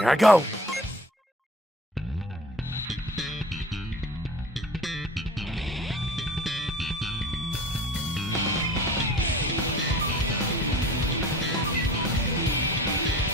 Here I go.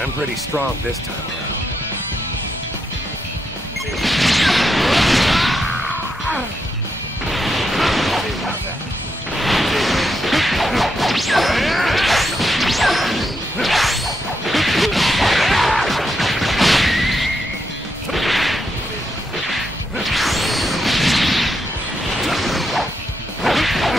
I'm pretty strong this time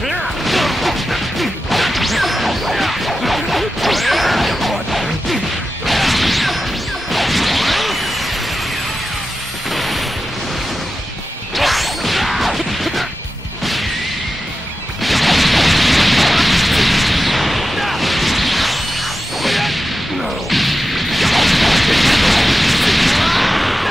Yeah!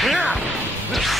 Dragon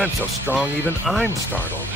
I'm so strong, even I'm startled.